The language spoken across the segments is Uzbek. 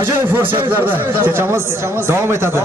ajoyib fursatlarda kechamiz davom etadi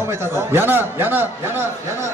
yana yana yana yana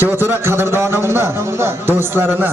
Kyotura qadrdonimni, do'stlarini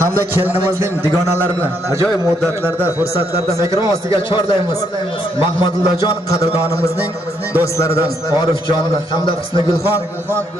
hamda kelinimizning dugonalarini ajoyib muddatlarda, fursatlarda mikrofon ostiga chorlaymiz. mahmadullajon qadrdonimizning do'stlaridan Orifjonni hamda Husnigulxon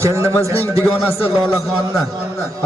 kelinimizning dugonasi Lolaxonni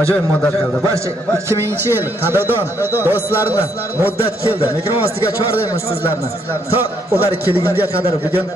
ajoyib muddatlarda barcha 2000-yil qadrdon do'stlarini muddat keldi. Mikrofon ostiga chorlaymiz sizlarni. To ular kelgunga qadar bugun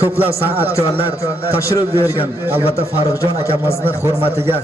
ko'plab san'atkorlar tashrif buyurgan. Albatta Farruxjon akamizni hurmatiga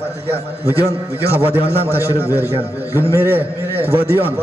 bugun Qabodiyondan tashrif buyurgan Gulmere Qabodiyon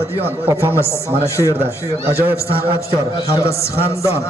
opamiz mana shu yerda ajoyib san'atkor hamda suxandon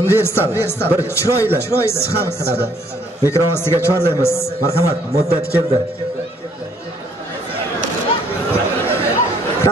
universal bir chiroyli suxan qiladi. Mikrofon ostiga chorlaymiz. Marhamat, muddat keldi.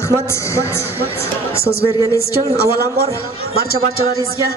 Rahmat. So'z berganingiz uchun avvalambor barcha barchalaringizga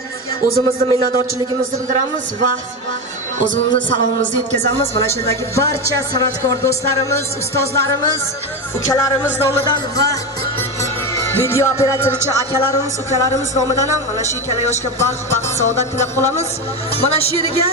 o'zimizni minnatdorchiligimizni bildiramiz va o'zimizni salomimizni yetkazamiz. Mana shu yerdagi barcha san'atkor do'stlarimiz ustozlarimiz ukalarimiz nomidan va video operatorchi akalarimiz ukalarimiz nomidan ham mana shu ikkala yoshga baxt baxt saodat tilab qolamiz. Mana shu yerga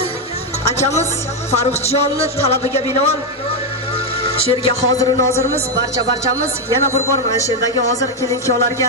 akamiz farruhjonni talabiga binoan shu yerga hozir nozirimiz barcha barchamiz. Yana bir bor mana shu yerdagi hozir kelin kuyovlarga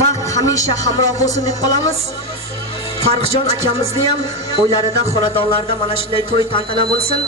baxt hamisha hamroh bo'lsin deb qolamiz. Farruxjon akamizni ham uylarida xonadonlarida mana shunday to'y tantana bo'lsin.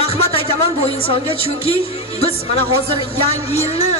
Rahmat aytaman bu insonga chunki biz mana hozir yangi yilni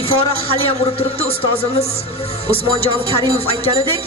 ifora hali ham urib turibdi. Ustozimiz usmonjon karimov aytganidek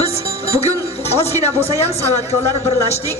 biz bugun ozgina bo'lsa ham san'atkorlar birlashdik.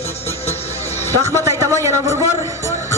Rahmat aytaman yana bir bor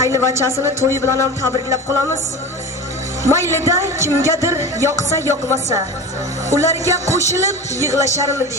qaynivachasini to'yi bilan ham tabriklab qolamiz. Maylida kimgadir yoqsa yoqmasa. Ularga qo'shilib yig'lasharmidik.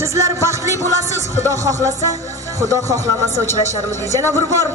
Sizlar baxtli bo'lasiz xudo xohlasa xudo xohlamasa uchrasharmidik. Yana bir bor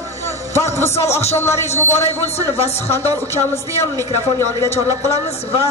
vaqt visol oqshomlaringiz muborak bo'lsin va suxandon ukamizni ham mikrofon yoniga chorlab qolamiz va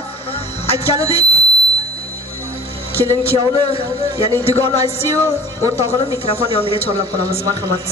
aytganidek kelin kuyovni ya'ni dugonasiyu o'rtog'ini mikrofon yoniga chorlab qolamiz. Marhamat.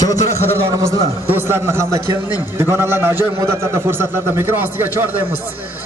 Kyotura qadrdonimizni, do'stlarni hamda kelinning dugonalarni ajoyib muddatlarda, fursatlarda mikron ostiga chordaymiz.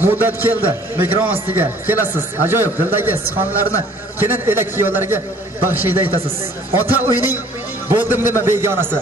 Muddat keldi, Mikron ostiga kelasiz. Ajoyib dildagi sichqonlarni kelin elak kiyovlarga baxshida aytasiz. Ota uyning bo'ldim dema begonasi.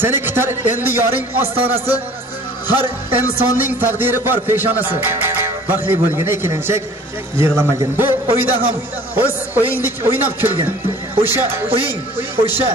Seni kutar endi yoring ostonasi. Har insonning taqdiri bor peshonasi. Baxtli bo'lgin kelinchak yig'lamagin bu o'yda ham o'z o'yingdek o'ynab kulgin. O'sha o'ying o'sha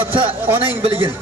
ota onang bilgin.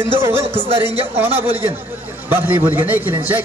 Endi o'g'il qizlaringga ona bo'lgin. Baxtli bo'lgin kelinchak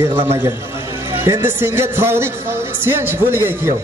yig'lamagin endi senga tog'dek suyanch bo'lgay kuyov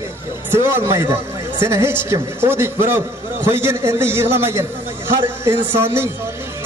sevolmaydi. Seni hech kim o'dek birov qo'ygin endi yig'lamagin. Har insonning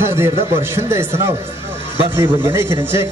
taqdirida bor shunday sinov. Baxtli bo'lgan kelinchak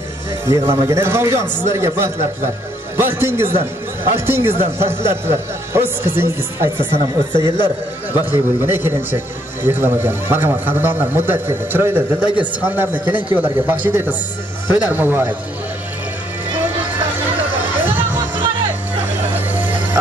yig'lamagin ilhomjon sizlarga baxtlar tilar vaqtingizdan vaqtingizdan taxtlar tilab o'z qizingiz aytsa sanam o'tsa yillar baxtli bo'lgan kelinchak. Yig'lamagan marhamat qadrdonlar muddat keldi. Chiroyli dildagi sichqonlarni kelin kuyovlarga baxshida etasiz to'ylar muborak.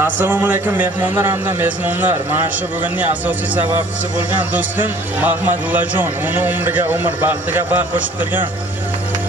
Assalomu alaykum mehmonlar hamda mezmonlar. Mana shu bugunning asosiy sababchisi bo'lgan do'stim mahmadullajon uni umriga umr baxtiga baxt qo'shib turgan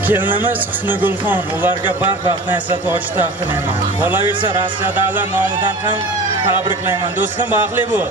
kelinimiz husnigulxon ularga baxt baxtni eslatuvchi taqdirlayman qolaversa davlat nomidan ham tabriklayman. Do'stim baxtli bo'l.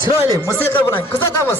Chiroyli musiqa bilan kuzatamiz.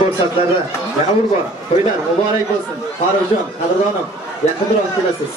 Ajoyib fursatlarda yana to'ylar muborak bo'lsin. Farruxjon qadrdonim yaqinroq kelasiz.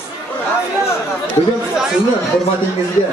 Bugun sizni hurmatingizga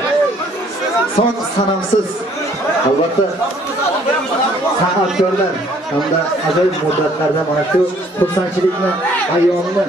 son sanamsiz albatta san'atkorlar hamda ajoyib muddatlarda mana shu xursandchilikni ayyomni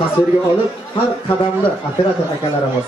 tasvirga olib har qadamda operator akalarimiz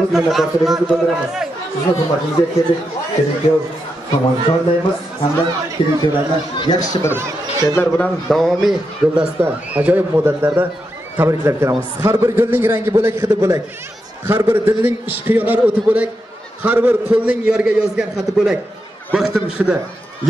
o'z minnatdorchiligimizni bildiramiz. Sizni hurmatingizga keldik. Kelin chorlaymiz hamda kelin-kuyovlarni yaxshi bir she'rlar bilan davomiy guldasta ajoyib muddatlarda tabriklab kelamiz. Har bir gulning rangi bo'lak hidi bo'lak. Har bir dilning ishqi yonar o'ti bo'lak. Har bir qo'lning yorga yozgan xati bo'lak. Baxtim shuda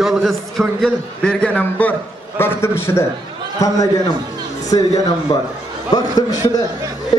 yolg'iz ko'ngil berganim bor. Baxtim shuda tanlaganim sevganim bor. Baxtim shuda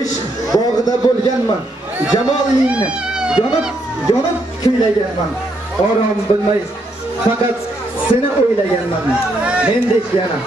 ishq bog'ida bo'lganman. Jamolingni yonib yonib kuylaganman. Orom bilmay faqat seni o'ylaganman. Mendek yana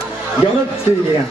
yonib kuygan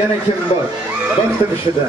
yana kim bor? Baxtim shuda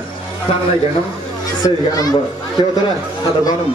tanlaganim sevganim bor. Kuyovto'ra qadrdonim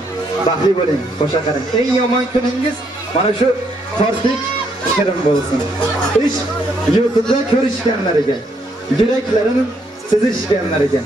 baxtli bo'ling qo'sha qarang. Eng yomon kuningiz mana shu tortik shirin bo'lsin. Ish yurtida ko'rishganlariga yuraklarini sezishganlariga.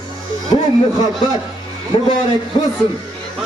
Bu muhabbat muborak bo'lsin.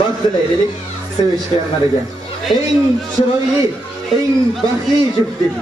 Baxt tilaylik sevishganlariga. Eng chiroyli eng baxtli juftlik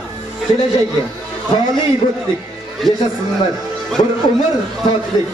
kelajagi xoli bo'tlik yashasinlar. Bir umr totlik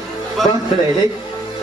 baxt tilaylik.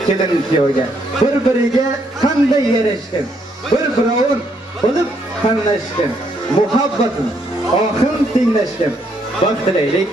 Kelin kuyovga bir biriga qanday yarashgan? Bir birovin bilib tanlashgan muhabbatin oxin tenglashgan baxt tilaylik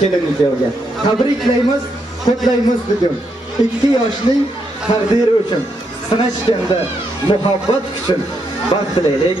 kelin kuyovga tabriklaymiz qutlaymiz bugun. Ikki yoshning taqdiri uchun sinashganda muhabbat uchun. Baxt tilaylik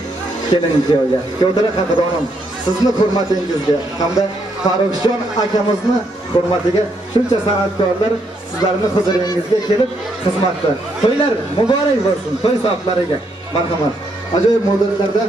kelin kuyovga. Kuyovto'ra qadrdonim sizni hurmatingizga hamda farruxjon akamizni hurmatiga shuncha san'atkorlar sizlarni huzuringizga kelib xizmatda. To'ylar muborak bo'lsin to'y soatlariga marhamat. Ajoyib modellarda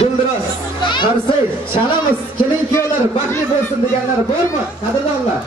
guldiroz Qarsay, chalamiz kelin kuyovlar baxtli bo'lsin deganlar bormi? Qadrdonlar.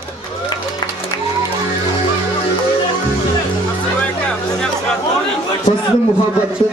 Faslı muhabbatda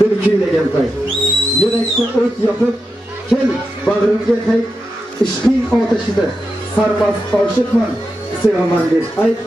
bir kuylagan pay yurakda o't yoqib kel bag'rimga qay ishqing otashida sarmaz oshiqman sevaman deb ayt.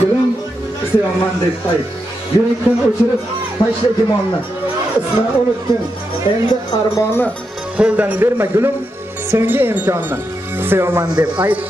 Gulim sevaman deb ayt. Yurakdan o'chirib tashla gumonni ismini unutdim endi armonni qo'ldan berma gulim so'nggi imkonni. Sevaman deb ayt.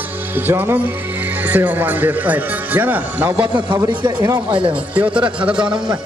Jonim sevaman deb ayt. Yana navbatni tabrikga inom aylaymiz teatr qadrdonimni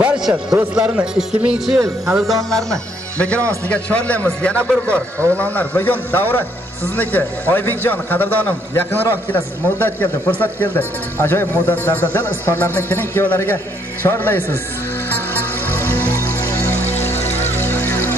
barcha do'stlarni 2000 yil qadrdonlarini mikron ostiga chorlaymiz. Yana bir bor o'g'lonlar bugun davra sizniki oybekjon qadrdonim yaqinroq kelasiz. Muddat keldi fursat keldi. Ajoyib muddatlarda dil izhorlarini kelin kuyovlariga chorlaysiz.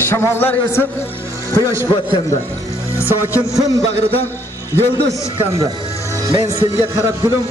Shamollar esib quyosh botganda sokin tun bag'ridan yulduz chiqqanda men senga qarab gulim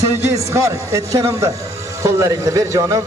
sevgi izhor etganimda. Qo'llaringni ber jonim.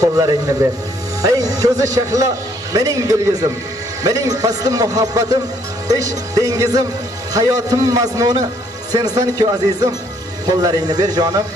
Qo'llaringni ber. Ey ko'zi shahlo mening gulgizim mening faslim muhabbatim ish dengizim hayotim mazmuni sensan-ku azizim. Qo'llaringni ber jonim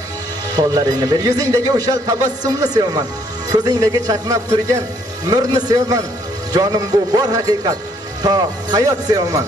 qo'llaringni ber. Yuzingdagi o'sha tabassumni sevaman ko'zingdagi chaqnab turgan nurni sevaman jonim bu bor haqiqat to hayot sevaman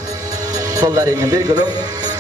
qo'llaringni ber gulim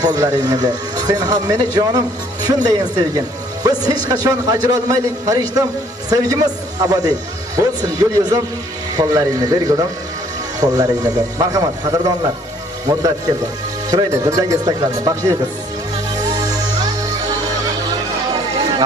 qo'llaringni ber. Sen ham meni jonim shundayin sevgin. Biz hech qachon ajralmaylik farishtam. Sevgimiz abadiy. Bo'lsin gul yuzim qo'llaringni ber gulim qo'llaringni ber. Marhamat qadrdonlar. Muddat keldi. Chiroyli dildagi istaklarni. Baxshiysiz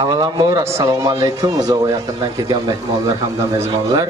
avvalambor assalomu alaykum. Uzoq va yaqindan kelgan mehmonlar hamda mezbonlar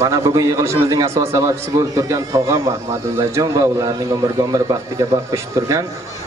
mana bugun yig'ilishimizning asos sababchisi bo'lib turgan tog'am ahmadullajon va ularning umrga umr baxtiga baxt qo'shib turgan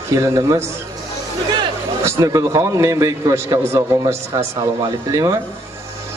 kelinimiz husnigulxon men bu ikki uzoq umr sihat salomatlik tilayman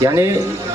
ya'ni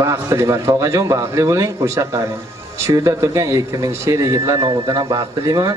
baxt tilayman tog'ajon baxtli bo'ling qo'sha qaring shu yerda turgan ikki ming sher yigitlar nomidan ham baxt tilayman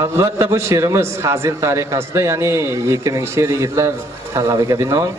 albatta bu she'rimiz hazil tariqasida ya'ni ikki ming sher yigitlar talabiga binoan.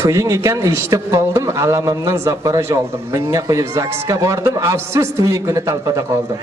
To'ying ekan eshitib qoldim alamimdan zaporaj oldim. Minga qo'yib zaksga bordim afsus to'ying kuni talpada qoldim.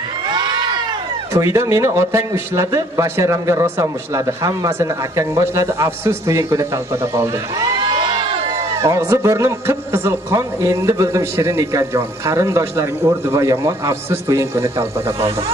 To'yda meni otang ushladi basharamga rosa mushladi hammasini akang boshladi afsus to'ying kuni talpada qoldim og'zi burnim qip qizil qon endi bildim shirin ekan jon. Qarindoshlaring o'rdi va yomon afsus to'ying kuni talpada qoldim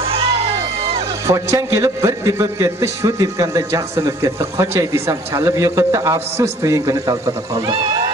pochchang kelib bir tepib ketdi shu tepganda jag' sinib ketdi. Qochay desam chalib yiqitdi afsus to'ying kuni talpada qoldim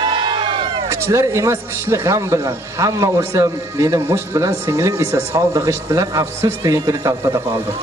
kuchlar emas kuchli g'am bilan. Hamma ursa meni musht bilan singlim esa soldi g'isht bilan afsus degan kuni talpada qoldim.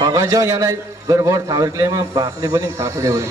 Tog'ajon yana bir bor tabriklayman baxtli bo'ling taxtli bo'ling.